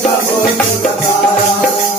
कहो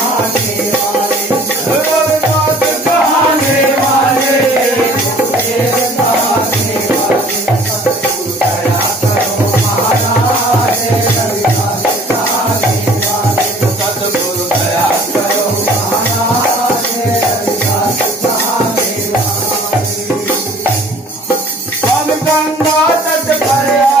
सतसंगा सत पर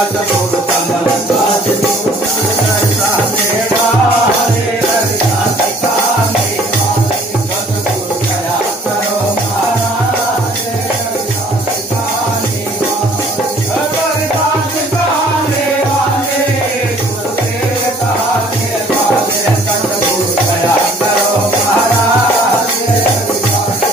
उतारे सत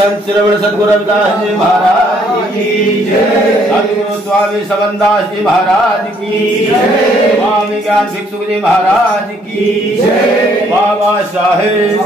संत श्रवण सदगुरु जी महाराज की जय। सदगुरु स्वामी सबनदास जी महाराज की जय। स्वामी ज्ञान भिक्षुक जी महाराज की जय। बाबा साहेब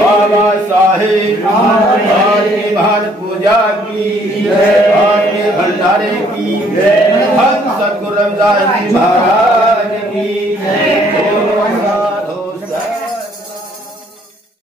बाबा साहेब महान पूजा की जय। आज भंडारे की जय। सदगुरु रविदास जी महाराज